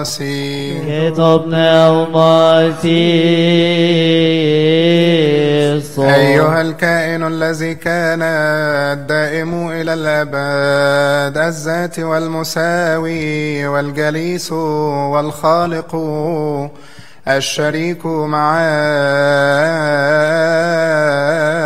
Pasi. كتب نعمتي أيها الكائن الذي كان الدائم إلى الأبد الذات والمساوي والجليس والخالق الشريك مع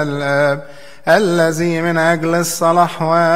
الآب الذي من أجل الصلاح واحدة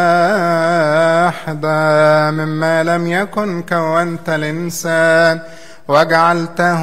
مما لم يكن كونت الإنسان وجعلته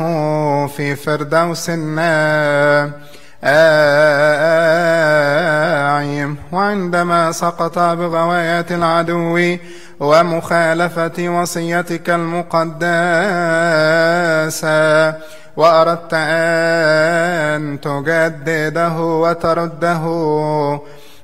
في فردوس النام آيم وعندما سقط بغواية العدو ومخالفة وصيتك المقدسة وأردت أن تجدده وترده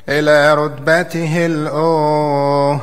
إلى رتبته الأولى.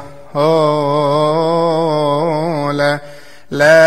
لا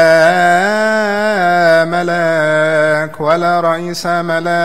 ملاك ولا رئيس ملائكة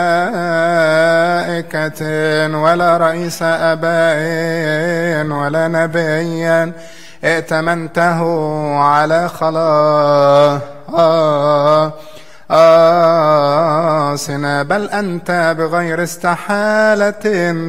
ولا رئيس أباء ولا نبيا ائتمنته على خلاصنا بل أنت بغير استحالة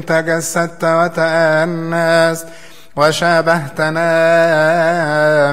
تجسدت وتأنست وشابهتنا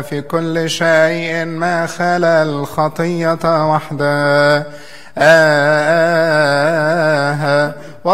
في كل شيء ما خلا الخطية وحدها آه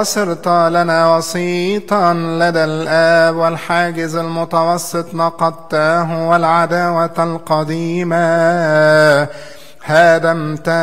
وصرت لنا وسيطا لدى الآب والحاجز المتوسط نقضته والعداوة القديمة. هدمتها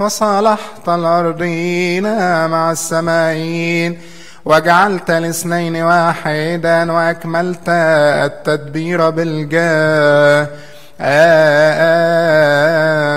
وصالحت الأرضين مع السمائين وجعلت الاثنين واحدا وأكملت التدبير بالجاه.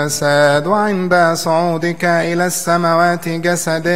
آساد وعند صعودك إلى السماوات جسديا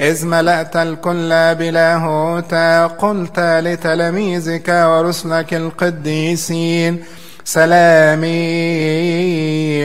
إذ ملأت الكل بلاهوت قلت لتلاميذك ورسلك القديسين سلامي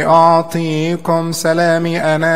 أعطيكم سلامي أنا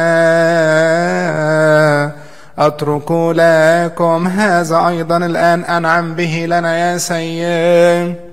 أترك لكم. هذا أيضا الآن أنعم به لنا يا سيد.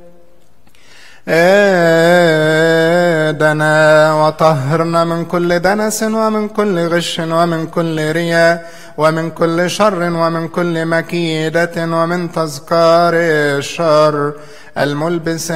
دنا وطهرنا من كل دنس ومن كل غش ومن كل رياء ومن كل شر ومن كل مكيدة ومن تذكار الشر الملبس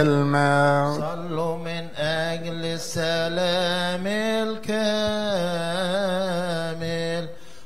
الموت صلوا من أجل السلام الكامل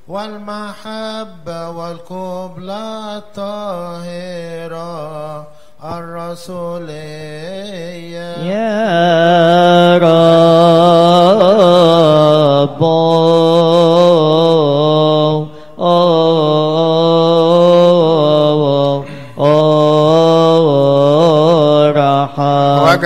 والمحبة والقبلة الطاهرة. الرسولية يا رب.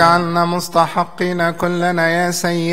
واجعلنا مستحقين كلنا يا سيدنا.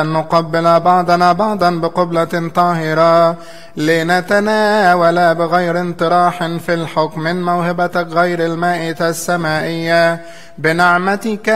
أن نقبل بعضنا بعضا بقبلة طاهرة. لنتناول بغير انطراح في الحكم من موهبتك غير المائتة السمائية. بنعمتك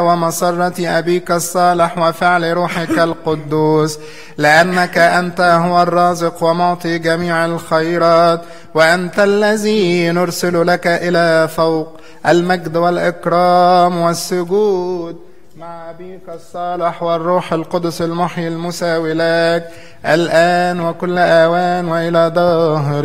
ومسرة أبيك الصالح وفعل روحك القدوس. لأنك أنت هو الرازق ومعطي جميع الخيرات. وأنت الذي نرسل لك إلى فوق المجد والإكرام والسجود. مع أبيك الصالح والروح القدس المحيي المساوي لك. الآن وكل آوان وإلى دهر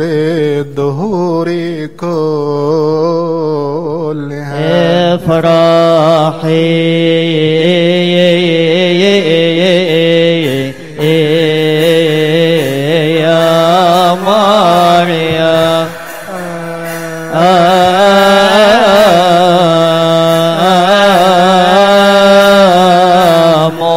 الدهور كلها. افرحي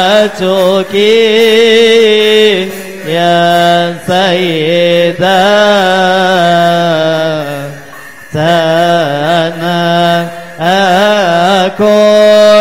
وشفاعتك يا سيدنا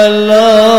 كلنا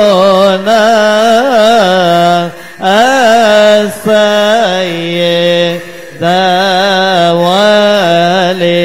ذا والدة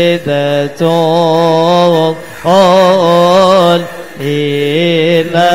إلى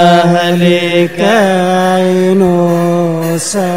أهلك ينوسى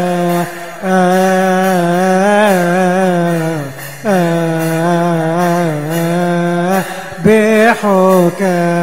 بحكاية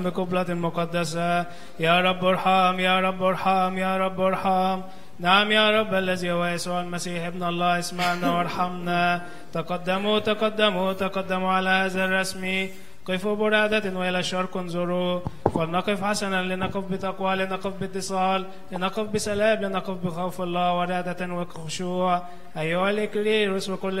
بعضا بقبلة مقدسة. يا رب ارحم يا رب ارحم يا رب ارحم. نعم يا رب الذي هو يسوع المسيح ابن الله اسمعنا وارحمنا. تقدموا تقدموا تقدموا على هذا الرسم. قفوا برادة وإلى الشرق انظروا. فلنقف حسنا لنقف بتقوى لنقف باتصال لنقف بسلام لنقف بخوف الله ورادة وخشوع. أيها الإكليروس وكل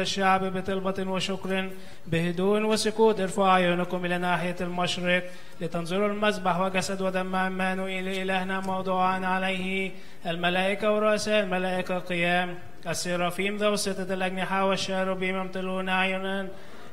الشعب بطلبة وشكر بهدوء وسكوت. ارفعوا عيونكم إلى ناحية المشرق لتنظروا المذبح وجسد ودم عمانوئيل إلهنا موضوعا عليه الملائكة ورؤساء الملائكة قيام. السرافيم ذو ستة الأجنحة والشاربيم يمتلون أعينا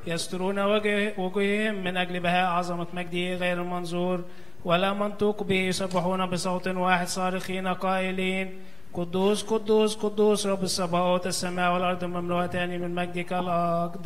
يسترون وجه وجوههم من أجل بهاء عظمة مجده غير المنظور ولا منطوق به يسبحون بصوت واحد صارخين قائلين. قدوس قدوس قدوس رب السماوات السماء والأرض مملوءتان من مجدك الأقداس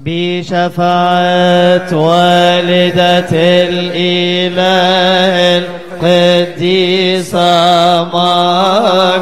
بشفاعة والدة الإله القديسة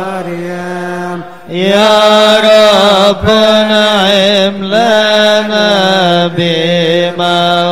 مريم يا رب نعم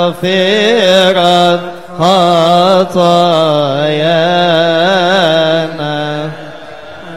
بمغفرة خطايانا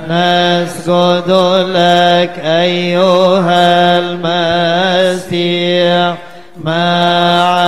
نسجد لك أيها المسيح مع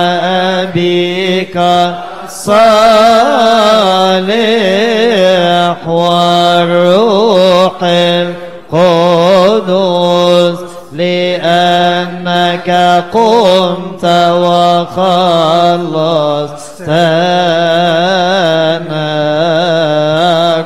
أبيك الصالح والروح القدس لأنك قمت وخلصتنا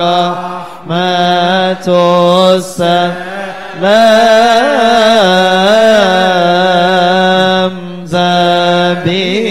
رحمة السلام. ذبيحة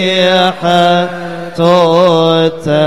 التسبيح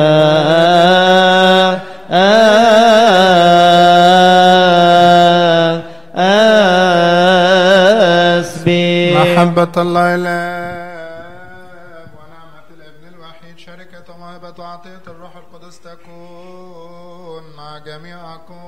محبة الله الآب ونعمة الابن الوحيد شركة ومهبة وعطية الروح القدس تكون مع جميعكم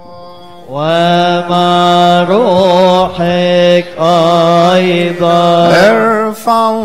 ومع روحك أيضا. ارفعوا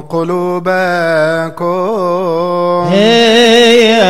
قلوبكم. هي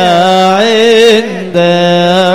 عند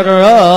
الرب.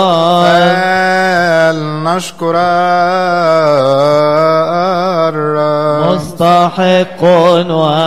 فلنشكر مستحق وعادل.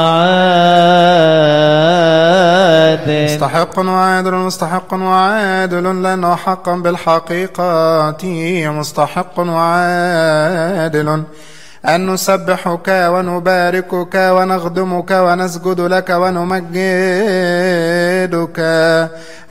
مستحق وعادل مستحق وعادل لأنه حقا بالحقيقة. مستحق وعادل أن نسبحك ونباركك ونخدمك ونسجد لك ونمجدك.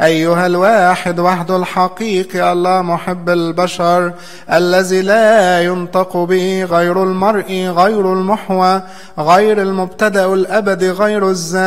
أيها الواحد وحده الحقيقي الله محب البشر الذي لا ينطق به غير المرء غير المحوى غير المبتدأ الأبدي غير الزامن.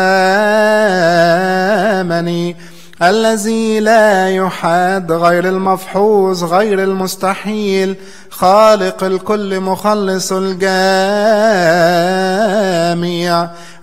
الذي لا يحاد غير المفحوظ غير المستحيل. خالق الكل مخلص الجميع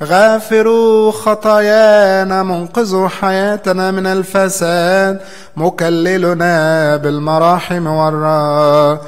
غافر خطايانا منقذ حياتنا من الفساد. مكللنا بالمراحم والراحة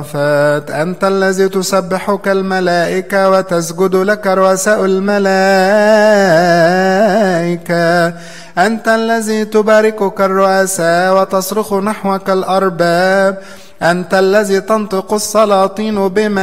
آفات. أنت الذي تسبحك الملائكة وتسجد لك رؤساء الملائكة. أنت الذي تباركك الرؤساء وتصرخ نحوك الأرباب. أنت الذي تنطق السلاطين بماجدك.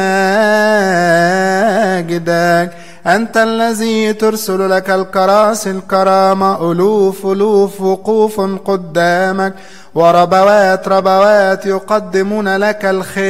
أنت الذي ترسل لك الكراسي الكرامة ألوف ألوف وقوف قدامك وربوات ربوات يقدمون لك الخدمة.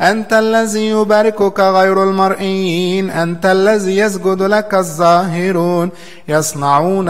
أنت الذي يباركك غير المرئيين أنت الذي يسجد لك الظاهرون. يصنعون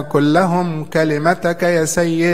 كلهم كلمتك يا سيدنا.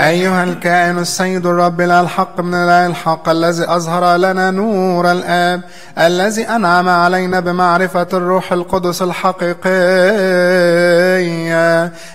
أيها الكائن السيد الرب لا الحق من الإله الحق الذي أظهر لنا نور الآب الذي أنعم علينا بمعرفة الروح القدس الحقيقية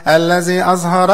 الذي أظهر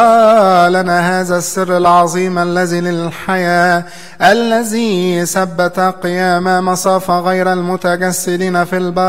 لنا هذا السر العظيم الذي للحياة الذي ثبت قيام مصاف غير المتجسدين في البشر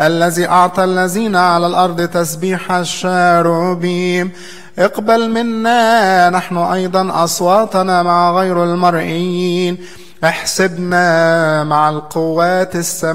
الذي أعطى الذين على الأرض تسبيح الشاروبيم اقبل منا نحن أيضا أصواتنا مع غير المرئيين. احسبنا مع القوات السمائية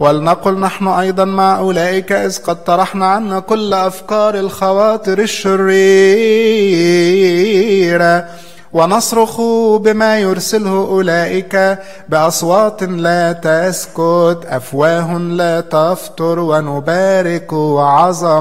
ولنقل نحن أيضا مع أولئك إذ قد طرحنا عنا كل أفكار الخواطر الشريرة. ونصرخ بما يرسله أولئك بأصوات لا تسكت أفواه لا تفتر ونبارك عظماتك.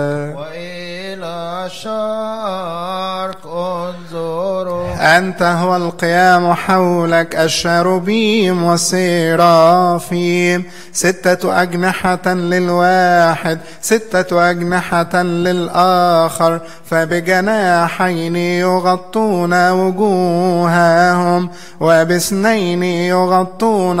وإلى الشرق انظروا أنت هو القيام حولك الشاروبيم والسرافيم ستة أجنحة للواحد ستة أجنحة للآخر. فبجناحين يغطون وجوههم وباثنين يغطون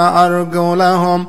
أرجلهم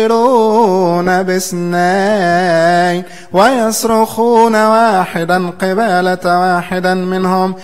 ويطيرون باثنين ويصرخون واحدا قبالة واحدا منهم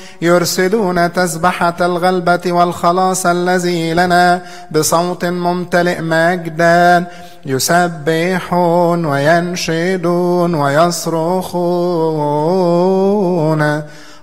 يرسلون تسبحة الغلبة والخلاص الذي لنا بصوت ممتلئ مجدا يسبحون وينشدون ويصرخون.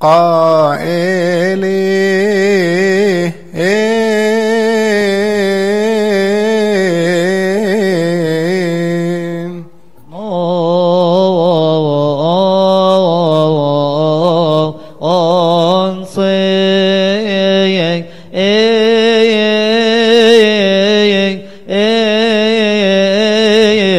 قائلين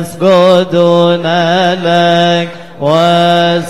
يسجدون لك والسرافيم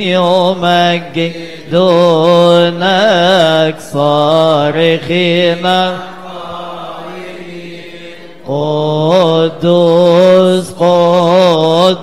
يمجدونك صارخين قدوس قدوس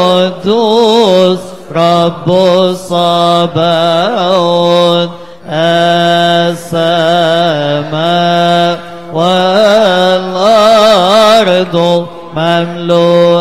قدوس رب الصباوت السماء والأرض مملوءتان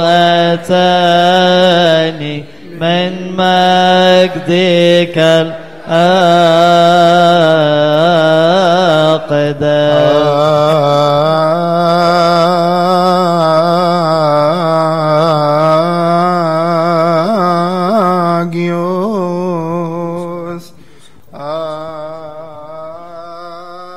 من مجدك الأقدام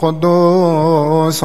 قدوس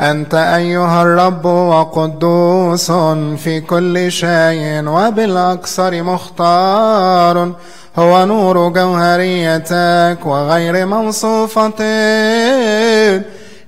أنت أيها الرب وقدوس في كل شيء وبالأكثر مختار. هو نور جوهريتك وغير موصوفة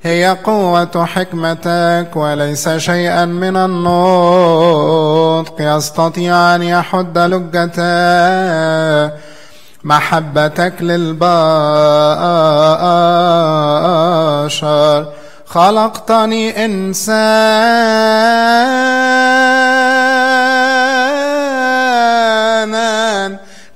هي قوة حكمتك وليس شيئا من النطق. يستطيع أن يحد لجته محبتك للبشر خلقتني إنسانا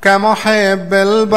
كمحب البشر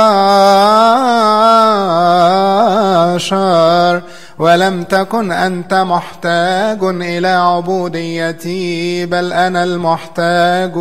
ولم تكن أنت محتاج إلى عبوديتي بل أنا المحتاج.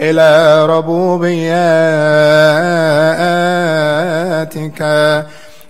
إلى ربوبياتك.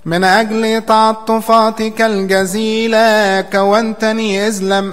من أجل تعطفاتك الجزيلة كونتني إذ لم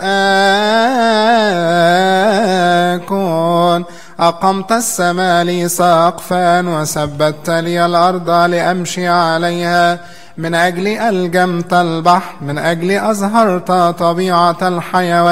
أكن. أقمت السماء لي سقفا وثبت لي الأرض لأمشي عليها. من أجل ألجمت البحر من أجل أظهرت طبيعة الحيوان.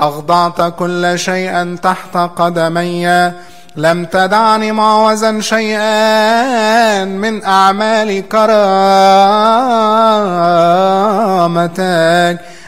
أخضعت كل شيء تحت قدمي. لم تدعني معوزا شيئا من أعمال كرامتك.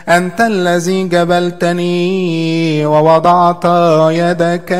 أنت الذي جبلتني ووضعت يدك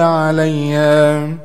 علي.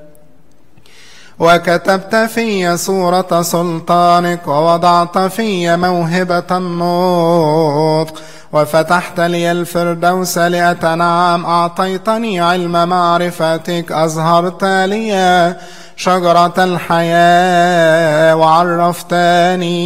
وكتبت في صورة سلطانك ووضعت في موهبة النطق. وفتحت لي الفردوس لأتنعم أعطيتني علم معرفتك. أظهرت لي شجرة الحياة وعرفتني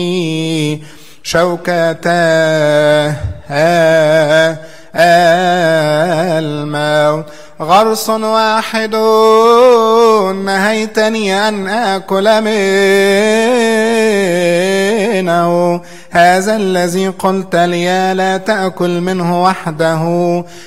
شوكة الموت غرس واحد. نهيتني أن آكل منه. هذا الذي قلت لي لا تأكل منه وحده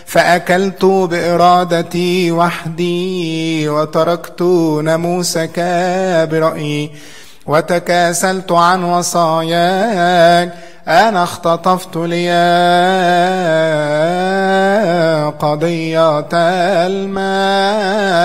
فأكلت بإرادتي وحدي وتركت ناموسك برأيي وتكاسلت عن وصاياك أنا اختطفت لي قضية الماء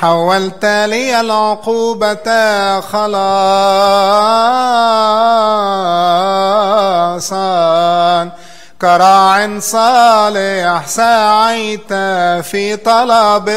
حولت لي العقوبة خلاصا. كراع صالح سعيت في طلب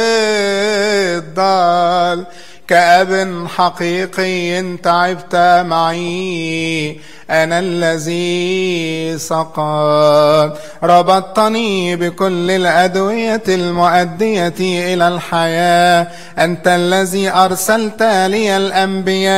الضال. كأب حقيقي تعبت معي. أنا الذي سقط ربطتني بكل الأدوية المؤدية إلى الحياة. أنت الذي أرسلت لي الأنبياء.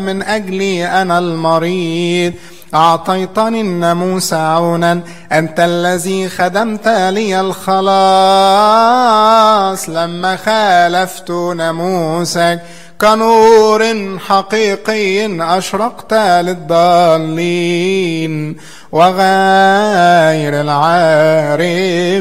من أجلي أنا المريض. أعطيتني الناموس عونا. أنت الذي خدمت لي الخلاص. لما خالفت ناموسك. كنور حقيقي أشرقت للضالين وغير العارفين.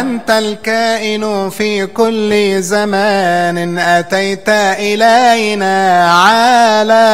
أنت الكائن في كل زمان أتيت إلينا على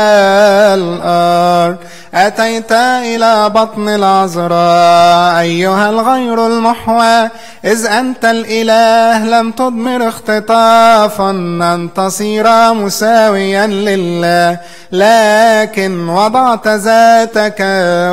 الأرض. أتيت إلى بطن العذراء أيها الغير المحوى إذ أنت الإله لم تضمر اختطافا أن تصير مساويا لله لكن وضعت ذاتك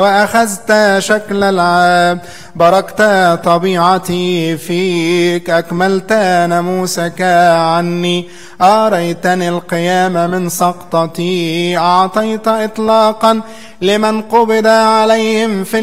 وأخذت شكل العبد باركت طبيعتي فيك أكملت ناموسك عني. أريتني القيام من سقطتي أعطيت إطلاقا لمن قبض عليهم في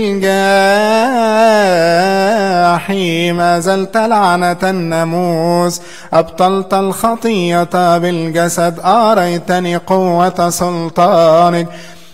الجحيم أزلت لعنة الناموس أبطلت الخطية بالجسد أريتني قوة سلطانك.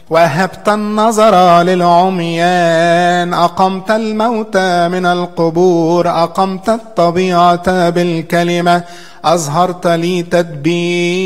وهبت النظر للعميان أقمت الموت من القبور أقمت الطبيعة بالكلمة. أظهرت لي تدبير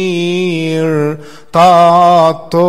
طاطو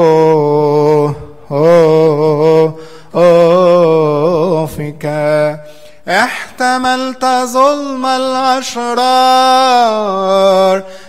فيك احتملت ظلم الأشرار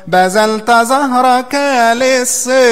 بذلت ظهرك للصياد.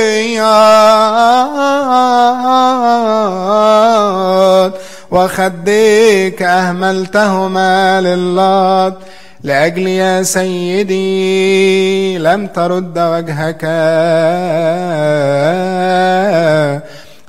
وخديك أهملتهما للات لأجل يا سيدي لم ترد وجهك.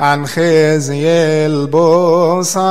عن خزي البصار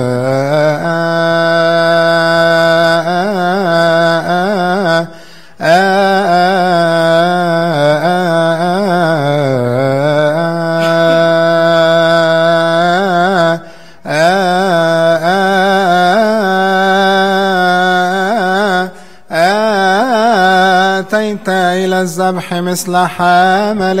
الذبح مثل حامل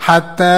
حتى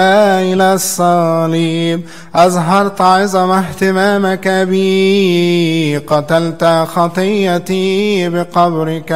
إلى الصليب. أظهرت عظم اهتمامك بي قتلت خطيتي بقبرك.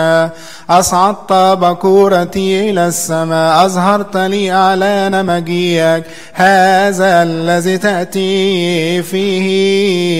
أصعدت بكورتي إلى السماء أظهرت لي أعلان مجيئك هذا الذي تأتي فيه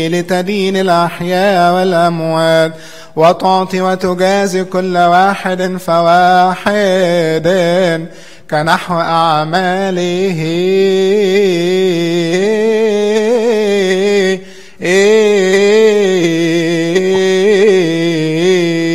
لتدين الأحياء والأموات. وتعطي وتجازي كل واحد فواحد كنحو أعماله.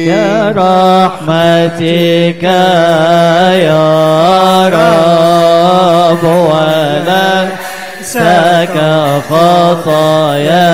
يا رحمتك يا رب ولن سك خطايانا.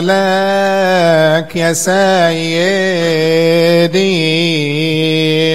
لك يا سيدي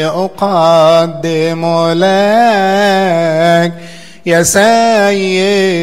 أقدم لك يا سيدي.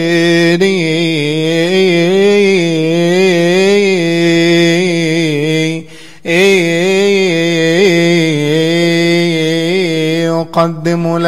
أقدم لك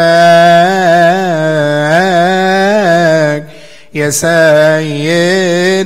يا سيدي.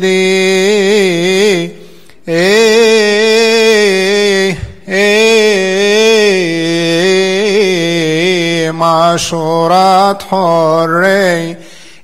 معشورات حري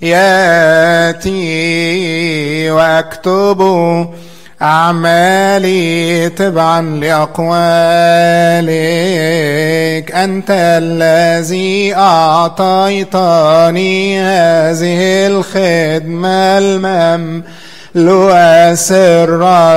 ياتي وأكتب أعمالي تبعا لأقوالك. أنت الذي أعطيتني هذه الخدمة المملوءة سرا.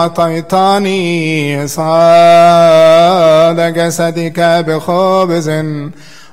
أعطيتني صاد جسدك بخبز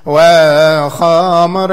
وخمر.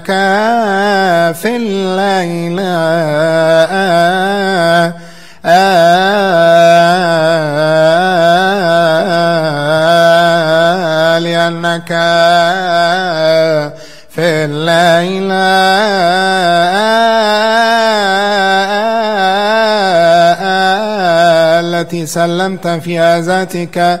سلمت فيها ذاتك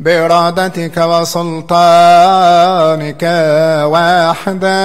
بإرادتك وسلطانك وحدا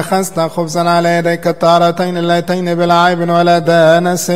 أخذت خبزا على يديك الطهرتين اللتين بالعيب ولا دانس.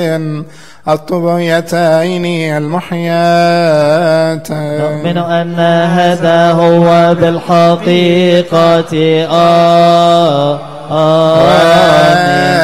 الطبيتين المحيات. نؤمن أن هذا هو بالحقيقة. آه. آمين.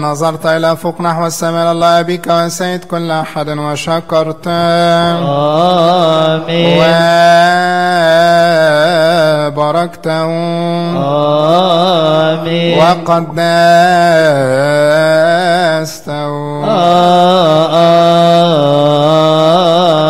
نظرت إلى فوق نحو السماء الله أبيك وسيد كل أحد وشكرت. آمين. وباركته آمين. وقدسته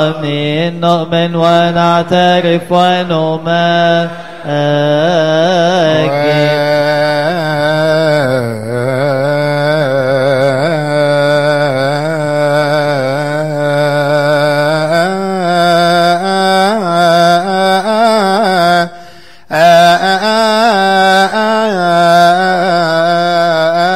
آمين. نؤمن ونعترف ونمجد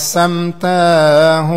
قسمته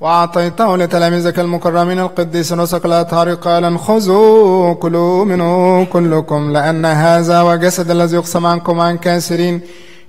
وأعطيته لتلاميذك المكرمين القديسين رسك الأطهار قائلا خذوا كلوا منه كلكم لأن هذا وجسد الذي يقسم عنكم عن كاسرين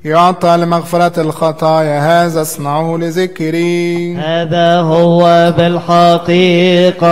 يعطى لمغفرة الخطايا. هذا اصنعوه لذكري. هذا هو بالحقيقة.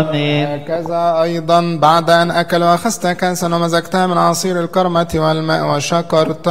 آمين. هكذا أيضا بعد أن أكل وأخذت كأسا ومزجتها من عصير الكرمة والماء وشكرت.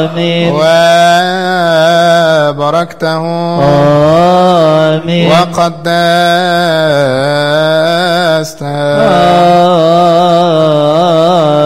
آمين. وباركته. آمين. وقدسته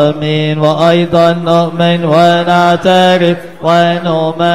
آمين. وأيضا نؤمن ونعترف ونمجد.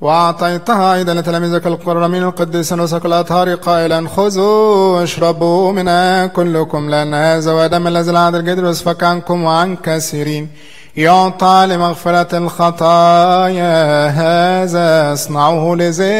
وأعطيتها أيضا لتلاميذك القرمين القديسين وسك الأطهار قائلا خذوا واشربوا منها كلكم لأن هذا ودم الذي العهد الجديد يسفك عنكم وعن كثيرين يعطى لمغفرة الخطايا هذا اصنعوه لذكري.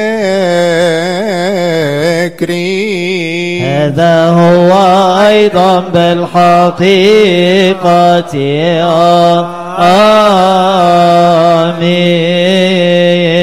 هذا هو أيضا بالحقيقة. لأن آمين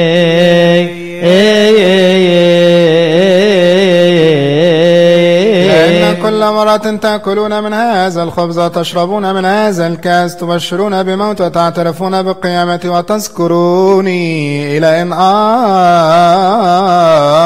كل مرة تأكلون من هذا الخبز وتشربون من هذا الكاس تبشرون بموت وتعترفون بقيامتي وتذكروني إلى إن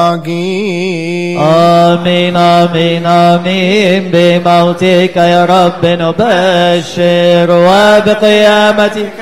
آجي آمين آمين آمين. بموتك يا رب نبشر وبقيامتك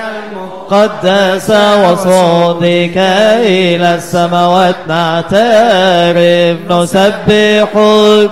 المقدسة وصعودك إلى السماوات نعترف نسبحك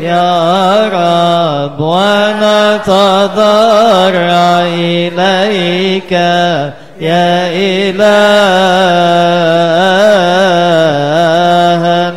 يا رب ونتضرع إليك يا إذن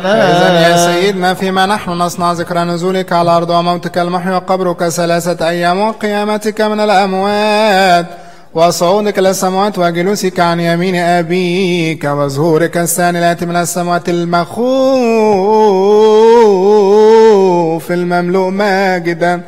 يا إلهنا سيدنا فيما نحن نصنع ذكرى نزولك على الأرض وموتك المحي وقبرك ثلاثة أيام وقيامتك من الأموات. وصعودك إلى السماوات وجلوسك عن يمين أبيك وظهورك الثاني الآتي من السماوات المخوف. المملوء ماجدا.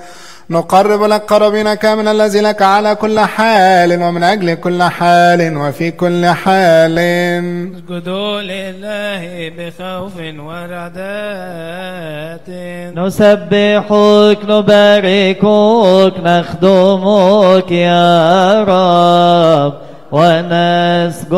نقرب لك قرابينك من الذي لك على كل حال ومن أجل كل حال وفي كل حال. اسجدوا لله بخوف ورعدات نسبحك نباركك نخدمك يا رب ونسجد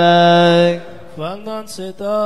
لك. فلننصتامي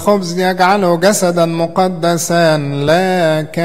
الخبز يجعله جسدا مقدسا لك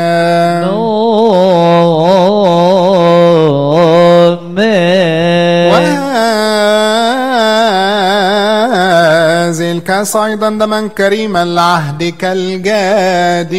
الكاس أيضا دما كريما لعهدك الجديد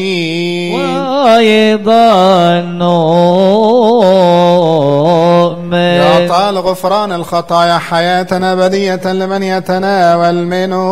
وأيضا نؤمن يعطى لغفران الخطايا حياة أبدية لمن يتناول منه.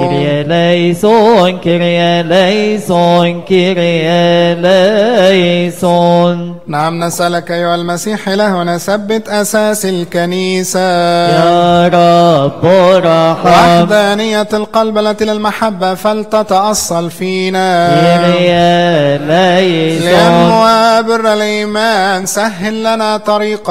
Κύριε ελέησον Κύριε ελέησον Κύριε ελέησον. نعم نسألك أيها المسيح إلهنا ثبت أساس الكنيسة. يا رب ارحم. وحدانية القلب التي للمحبة فلتتأصل فينا. كريا ليسون. لأنواع بر الإيمان سهل لنا طريق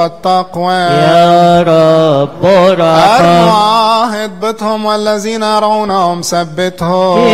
التقوى. يا رب ارحم المعاهد اضبطهم والذين يرعونهم ثبتهم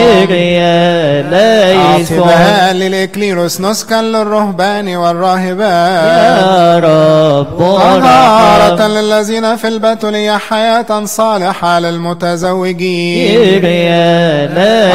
اعطبها للإكليروس نسكا للرهبان والراهبات يا رب طهارة للذين في البتولية حياة صالحة للمتزوجين.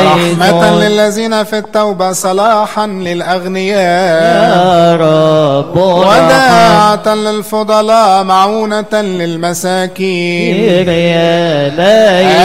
رحمة للذين في التوبة صلاحا للأغنياء. يا رب وداعة للفضلاء. معونة للمساكين.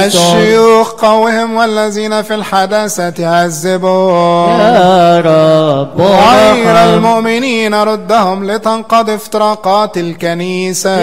الشيوخ قوهم والذين في الحداثة عذبهم يا رب غير المؤمنين ردهم لتنقضي افتراقات الكنيسة.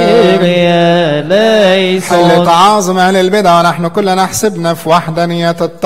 حل تعاظم أهل البدع ونحن كلنا حسبنا في وحدانية التقوى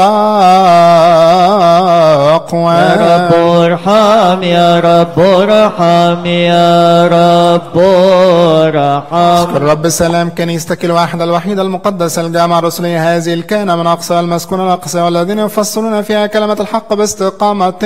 يا رب ارحم يا رب ارحم يا رب ارحم الرب سلام كنيستك الواحدة الوحيدة المقدسة الجامعة الرسولية هذه الكائنة من أقصى المسكونة الأقصى والذين يفسرون فيها كلمة الحق باستقامة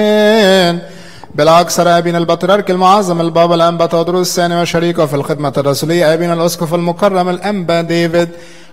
بالأكثر أبينا البطريرك المعظم البابا الأنبا تودروس الثاني وشريكه في الخدمة الرسولية أبينا الأسقف المكرم الأنبا ديفيد.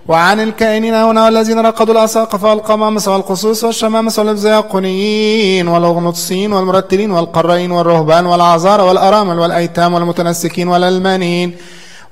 وعن الكائنين هنا والذين رقدوا الأساقفة والقمامسة والقصوص والشمامسة والإبزاقونيين والأغنطسين والمرتلين والقرائين والرهبان والعذارى والأرامل والأيتام والمتنسكين والألمانيين.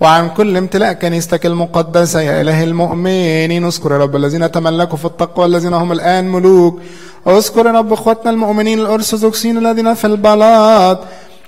وعن كل امتلاء كنيستك المقدسة يا إله المؤمنين اذكر يا رب الذين تملكوا في التقوى الذين هم الآن ملوك. اذكر يا رب اخواتنا المؤمنين الأرثوذكسيين الذين في البلاط.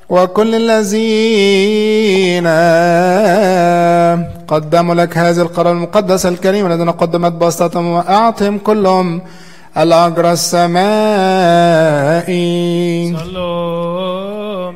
وكل الذين قدموا لك هذه القرار المقدسة الكريمة الذين قدمت بسطتهم وأعطهم كلهم الأجر السمائي. صلوا.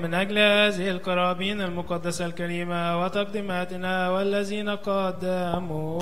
من أجل هذه القرابين المقدسة الكريمة وتقديماتنا والذين قدموا.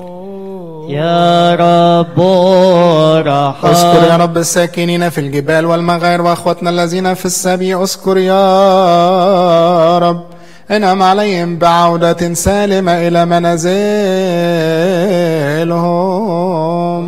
يا رب اذكر يا ارحم رب الساكنين في الجبال والمغاير واخوتنا الذين في السبي اذكر يا رب. انعم عليهم بعودة سالمة إلى منازلهم.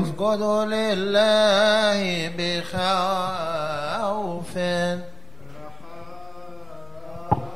اسجدوا لله.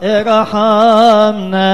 إرحمنا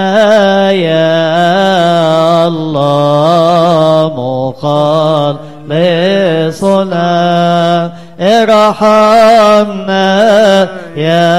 يا الله مخلصنا. إرحمنا يا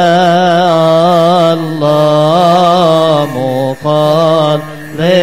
الله مخلصنا.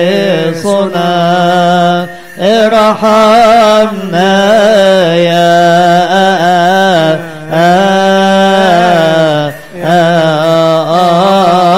إرحمنا يا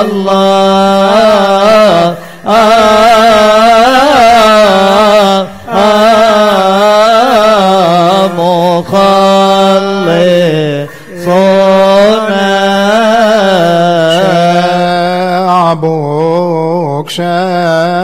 الله مخلصنا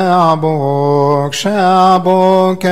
شعبك شعبك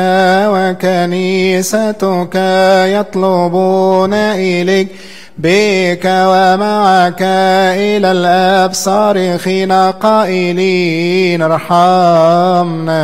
وكنيستك يطلبون إليك بك ومعك إلى الآب صارخين قائلين ارحمنا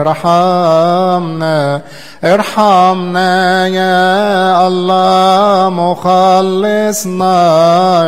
ارحمنا ارحمنا يا الله مخلصنا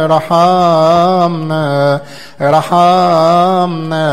ارحمنا ارحمنا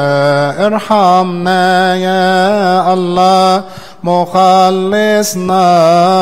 ارحمنا يا الله مخلصنا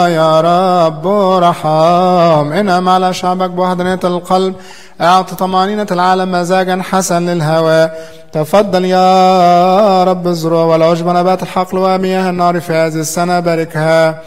يا رب ارحم انعم على شعبك بوحدانية القلب. أعط طمأنينة العالم مزاجا حسن للهوى. تفضل يا رب الزروع والعشب نبات الحقل ومياه النار في هذه السنة باركها.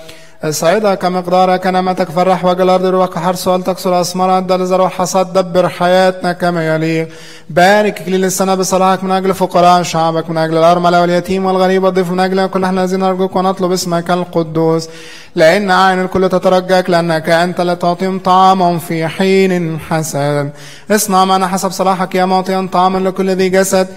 اسعدها كمقدارها كنعمتك فرح وجه الأرض روحك حرس تكسر اسمارها الدل زرع حصاد دبر حياتنا كما يليق بارك اكليل السنة بصلاحك من أجل فقراء شعبك من أجل الأرملة واليتيم والغريب والضيف من أجل كل أحنا الذين نرجوك ونطلب اسمك القدوس. لأن عين الكل تترجاك لأنك أنت لا تعطيهم طعامهم في حين حسن اصنع معنا حسب صلاحك يا معطيا طعاما لكل ذي جسد.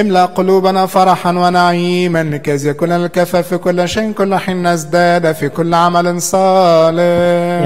املأ قلوبنا فرحا ونعيما. لكي يكون الكفى في كل شيء كل حين نزداد في كل عمل عمل صالح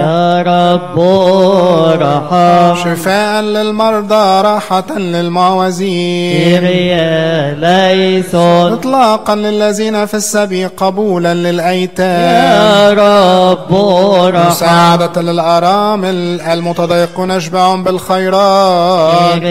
يا رب ارحم. شفاء للمرضى راحة للمعوزين. كيريا ليسون إطلاقا للذين في السبي قبولا للأيتام. يا رب ارحم. مساعدة للأرامل المتضايقون اشبعهم بالخيرات.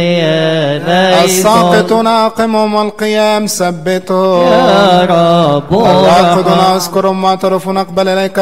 الساقطون أقمهم والقيام ثبتهم يا رب الراقدون ارحم. اذكرهم واعترفون اقبل إليك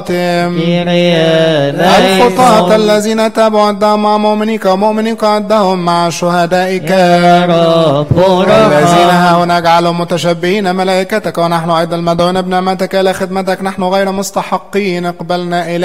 كيريا الخطاة الذين تابوا عدهم مع مؤمنيك ومؤمنيك عدهم مع شهدائك. يا رب الذين ارحم هؤلاء اجعلهم متشبهين ملائكتك ونحن أيضا المدعون بنعمتك إلى خدمتك نحن غير مستحقين اقبلنا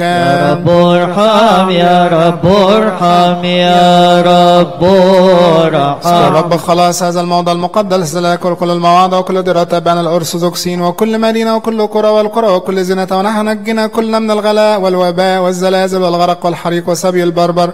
يا رب ارحم يا رب ارحم يا رب يا ارحم رب خلاص هذا الموضع المقدس لك وكل المواعظ وكل دراسة بين الأرثوذكسين وكل مدينة وكل قرى والقرى وكل زينة ونحن نجنا كلنا من الغلاء والوباء والزلازل والغرق والحريق وسبي البربر.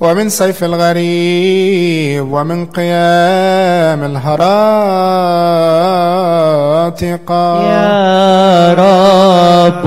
ومن سيف الغريب ومن قيام الهراتقة يا رب.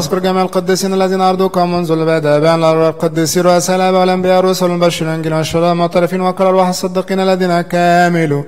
تذكر جميع القديسين الذين أرضوك منذ البدء بأن القديسين رؤساء الآباء والأنبياء والرسل والمبشرين والإنجيل والشهداء المعترفين وكل أرواح الصديقين الذين كاملوا.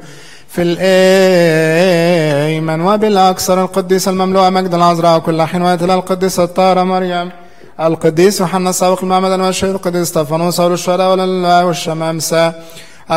في الإيمان وبالأكثر القديس المملوءة مجد العذراء وكل حين وإلى القديسة الطاهرة مريم. القديس يوحنا السابق المعمد والشهيد القديس استفانوس والشهداء والشمامسة.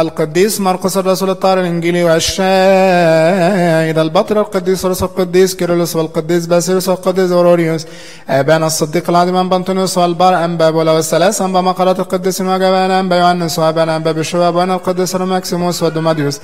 القديس مرقس الرسول الطاهر الانجيلي والشاهد البطر القديس رسول القديس كيرلس والقديس باسيلوس والقديس أوروريوس ابانا الصديق العظيم انبا انطونيوس والبار انبا بولا والثلاث انبا مقرات القديس وجبانا انبا يوحنس وابانا انبا بشواب وأنا القديس ماكسيموس ودوماديوس.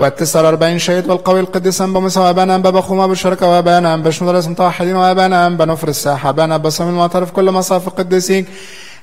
والتسع والأربعين شهيد والقوي القديس أنبا موسى وأبانا أنبا بخوما بالشركة وأبانا أنبا شنود رسم متوحدين وأبانا أنبا نفر الساحة أبانا صميم المعترف كل مصاف القديسين.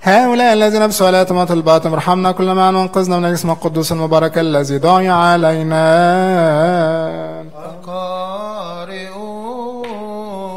هؤلاء الذين بسؤالاتهم وطلباتهم ارحمنا كل معا وانقذنا من الاسم القدوس المبارك الذي دعي علينا.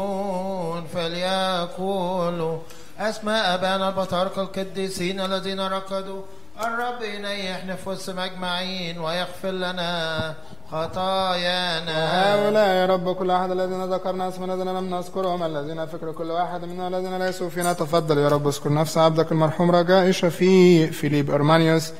القارئون فليقولوا أسماء أبانا البطاركة القديسين الذين ركضوا الرب ينيح نفوسهم أجمعين ويغفر لنا خطايانا. هؤلاء يا رب كل أحد الذين ذكرنا اسم الذين لم نذكرهم الذين فكر كل واحد منا الذين ليسوا فينا تفضل يا رب اذكر نفس عبدك المرحوم رجاء شفيق فيليب أرمانيوس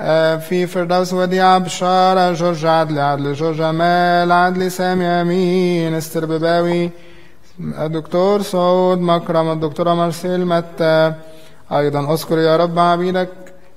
آه، في فردوس وديعة بشارة جورج عدلي عدلي جورج أمال عدلي سامي أمين استر بباوي الدكتور سعود مكرم الدكتورة مارسيل متى أيضا أذكر يا رب عبيدك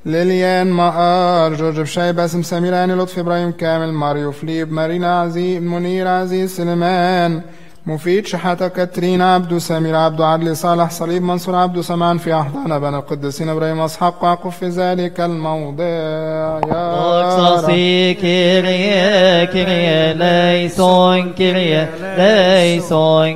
ليليان مقار جورج بشاي باسم سمير هاني لطفي إبراهيم كامل ماريو فليب مارينا عزيز منير عزيز سليمان مفيد. شحاتة كاترين عبدو سمير عبدو عدلي صالح صليب منصور عبدو سمان في أحضان بني القديسين إبراهيم أصحاب وعقوب في ذلك الموضع. يا Oxosi Kyrie, Kyrie eleison, Kyrie eleison,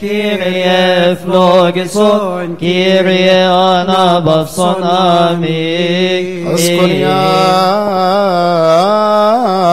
Kyrie flogison, Kyrie anabapson, Amen. اذكر يا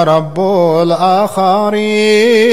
رب الآخرين.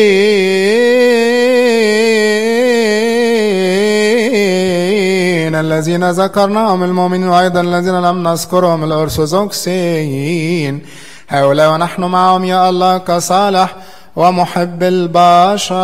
الذين ذكرناهم المؤمنين وأيضا الذين لم نذكرهم الأرثوذكسيين هؤلاء ونحن معهم يا الله كصالح ومحب البشر.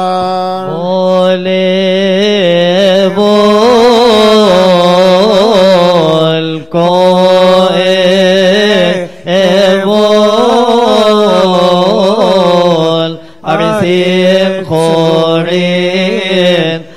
Volleyball, Arsim Chorin,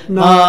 Manev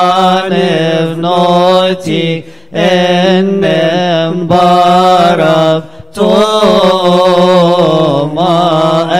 Enem Barab, توما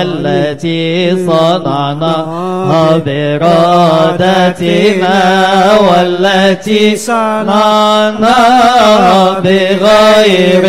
التي صنعناها بإرادتنا والتي صنعناها بغير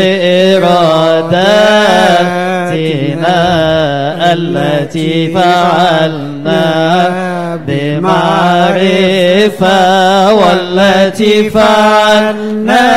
إرادتنا التي فعلنا. بمعرفة والتي فعلناها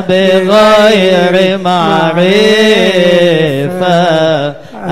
بغير معرفة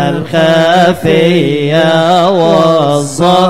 الخفية والظاهرة.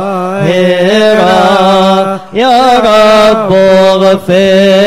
يا رب اغفر.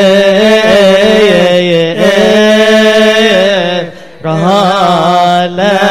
إنك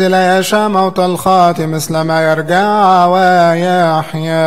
لا يشاء موت الخاطئ مثل ما يرجع ويحيا.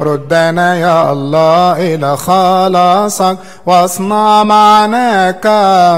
ردنا يا الله إلى خلاصك. واصنع معنا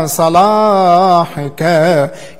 كصلاحك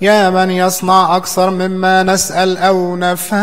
يا من يصنع أكثر مما نسأل أو نفهم.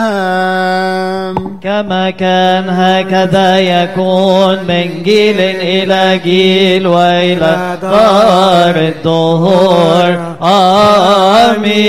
كما كان هكذا يكون من جيل إلى جيل وإلى دار الدهور. آمين.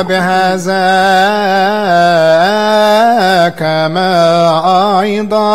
كي وبهذا كما أيضا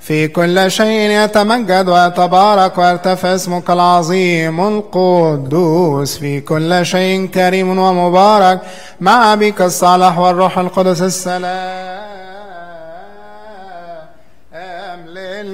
في كل شيء يتمجد ويتبارك ويرتفع اسمك العظيم القدوس. في كل شيء كريم ومبارك. مع بك الصالح والروح القدس السلام.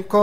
للكون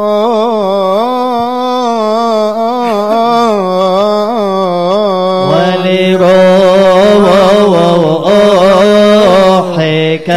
ولروحك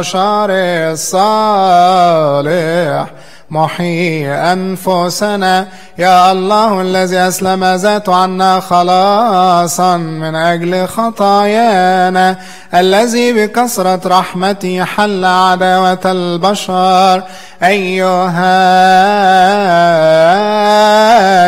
البشر الصالح. محيي أنفسنا. يا الله الذي أسلم ذاته عنا خلاصا من أجل خطايانا. الذي بكثرة رحمته حل عداوة البشر. أيها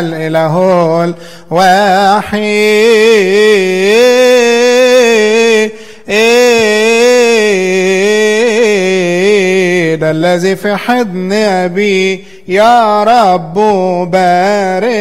الإله الوحيد الذي في حضن أبي يا رب بارك.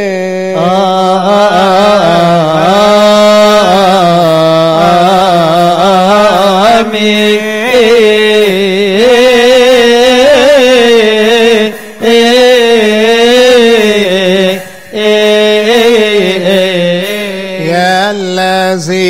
يا الذي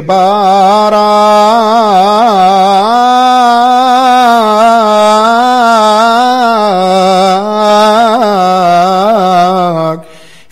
بارك.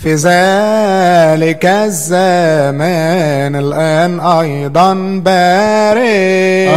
في ذلك الزمان الآن أيضا بارك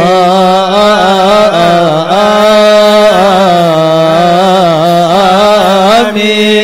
يا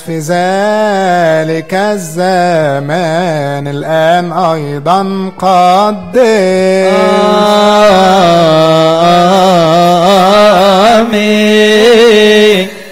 في ذلك الزمان الآن أيضا قد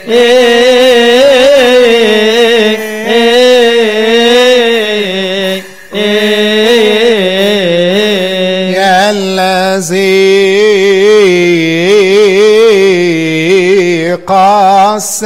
يا قاس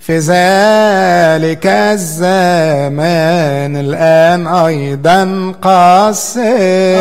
في ذلك الزمان الآن أيضا قصر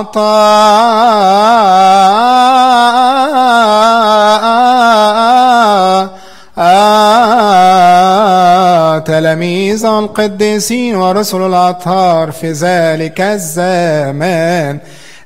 أعطى تلاميذ القديسين ورسل الأطهار في ذلك الزمان.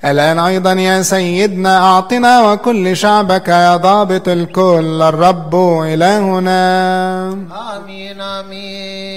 الآن أيضا يا سيدنا أعطنا وكل شعبك يا ضابط الكل الرب إلهنا. آمين آمين.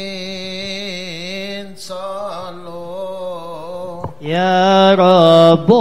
صلوا يا رب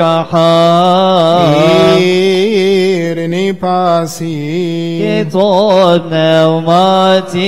رحم إيرني باسي كتب نوماتي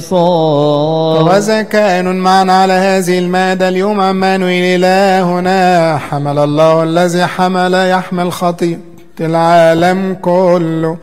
صوت كائن معنا على هذه المادة اليوم. عمانويل إلهنا. حمل الله الذي حمل يحمل خطيئة العالم كله.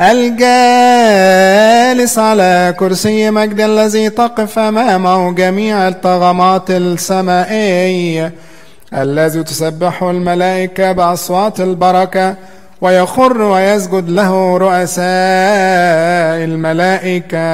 الجالس على كرسي مجد الذي تقف أمامه جميع الطغمات السمائية الذي تسبح الملائكة بأصوات البركة ويخر ويسجد له رؤساء الملائكة.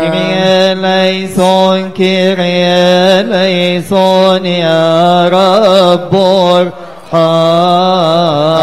كيريا ليسون كيريا ليسون يا رب.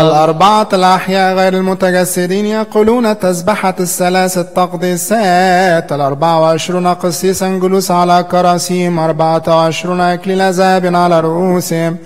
الأربعة الأحياء غير المتجسدين يقولون تسبحة الثلاث التقديسات. الأربعة وعشرون قسيسا جلوس على كراسيم أربعة وعشرون أكليل ذهب على رؤوسهم.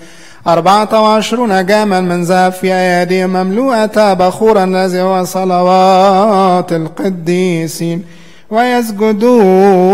أربعة وعشرون جاما من ذهب في أيديهم. مملوءة بخورا الذي هو صلوات القديسين. ويسجدون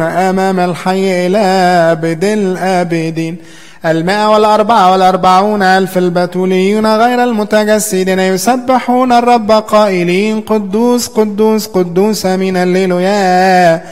أمام الحي إلى أبد الآبدين. المائة والأربعة والأربعون ألف البتوليون غير المتجسدين يسبحون الرب قائلين قدوس قدوس قدوس أمين الليلويا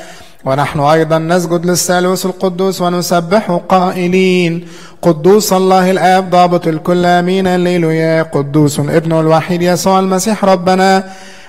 ونحن أيضا نسجد للثالوث القدوس ونسبح قائلين قدوس الله الآب ضابط الكل أمين الليلويا قدوس ابنه الوحيد يسوع المسيح ربنا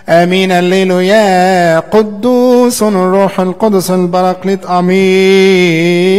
آمين الليلويا قدوس الروح القدس البراقليط آمين.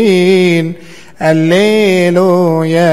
الليلويا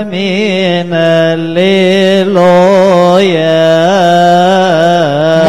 امين الليلويا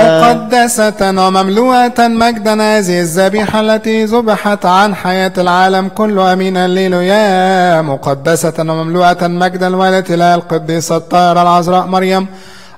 مقدسة ومملوءة مجدا هذه الذبيحة التي ذبحت عن حياة العالم كله. أمين الليلويا مقدسة ومملوءة مجدا. والدة إله القديسة الطاهرة العذراء مريم.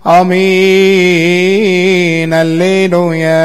آمين. الليلويا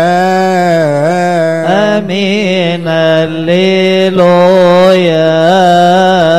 آمين. الليلويا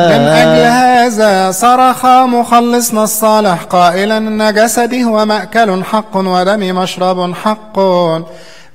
من أجل هذا صرخ مخلصنا الصالح قائلا إن جسدي هو مأكل حق ودمي مشرب حق.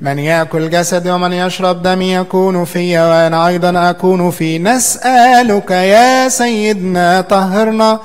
من يأكل جسدي ومن يشرب دمي يكون في وأنا أيضا أكون في. نسألك يا سيدنا طهرنا.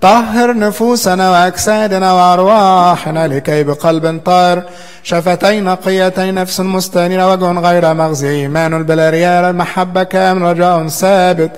طهر نفوسنا وأجسادنا وأرواحنا لكي بقلب طاهر شفتين نقيتين نفس مستنيرة وجه غير مغزي. إيمان بلا رياء المحبة كامل رجاء ثابت.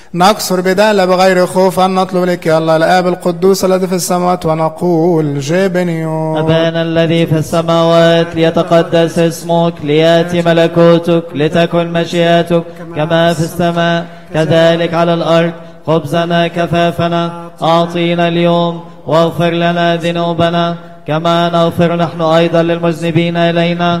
نكسر بدالة بغير خوف أن نطلب لك يا الله الآب القدوس الذي في السماوات ونقول جبنيو أبانا الذي في السماوات ليتقدس اسمك ليأتي ملكوتك لتكن مشيئتك كما في السماء كذلك على الأرض. خبزنا كفافنا أعطينا اليوم واغفر لنا ذنوبنا. كما نغفر نحن أيضا للمذنبين إلينا.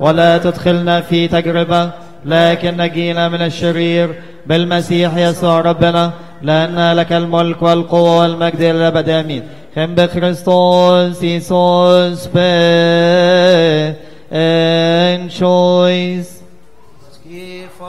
ولا تدخلنا في تجربة لكن نجينا من الشرير بالمسيح يسوع ربنا. لأن لك الملك والقوة والمجد إلى الأبد آمين. هم بخريستوس يسوس بن شويس كيف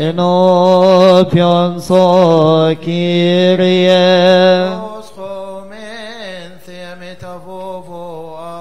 κλένατε Enopion so Kyrie ως χωμέν θεαμέτα βοβοά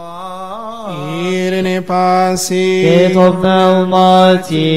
إيرني باسي كتب نوماتي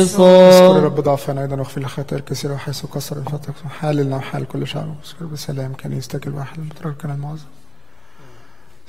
اذكر صوت رب ضعفنا ايضا واغفر الخطايا الكثيره وحيث كسر الفتك حالنا وحال كل شعب اذكر بسلام كنيستك الواحد المترك كان المعظم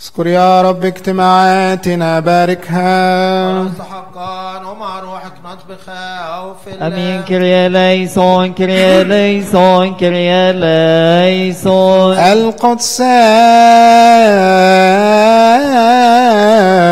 اذكر يا رب اجتماعاتنا باركها. حقا ومع روحك نطبخها أمين كريا ليسون كريا ليسون كريا ليسون.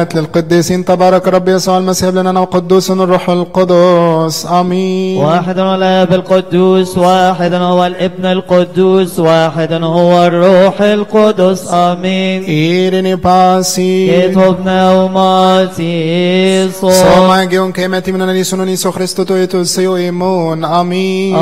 القدسات للقديسين. تبارك رب يسوع المسيح لنا وقدوس الروح القدس آمين. واحد هو الاب القدوس واحد هو الابن القدوس واحد هو الروح القدس آمين. إيرني باسي. كتبنا وماتي صوم Soma gion che metti minana di sono niso Cristo tu e tu seo imon. Amin.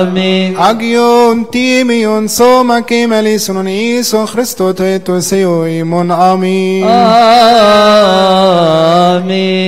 امين Agion timion soma che meli Amin. آمين.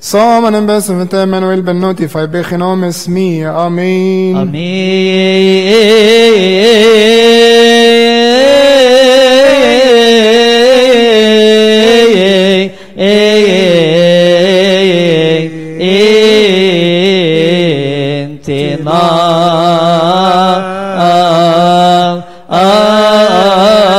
صوما بس متامن والبنوتي في بخنوم اسمي. آمين. آمين.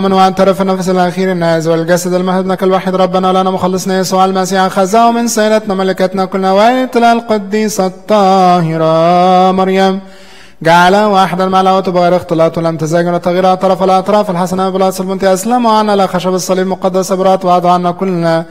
امين امين واعترف النفس الأخير الناز والجسد المهد لك الوحيد ربنا لنا مخلصنا يسوع المسيح. خزاه من سيدتنا ملكتنا كلنا. ويتلا القديسة الطاهرة مريم. جعل واحدا مع الهوت بغير اختلاط ولم تزاج ولا تغيير الاطراف الحسنه بلاس المنتهى اسلموا عنا لا خشب الصليب المقدس برات. وعدوا عنا كلنا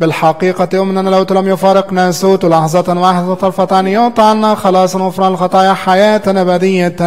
بالحقيقة يؤمن لو لم يفارقنا سوت لحظة واحدة طرفة عين يعطى عنا خلاصا غفران الخطايا حياة أبدية.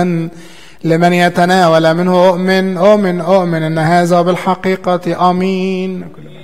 لمن يتناول منه أؤمن أؤمن أؤمن أن هذا بالحقيقة آمين آمين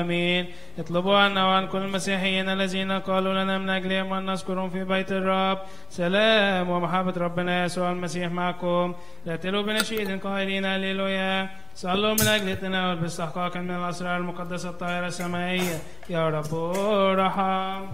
آمين اطلبوا عنا وعن كل المسيحيين الذين قالوا لنا من أجلهم أن نذكرهم في بيت الرب. سلام ومحبة ربنا يسوع المسيح معكم. رتلوا بنشيد قائلين هللويا. صلوا من أجل التناول باستحقاق من الأسرار المقدسة الطاهرة السمائية يا رب ارحم.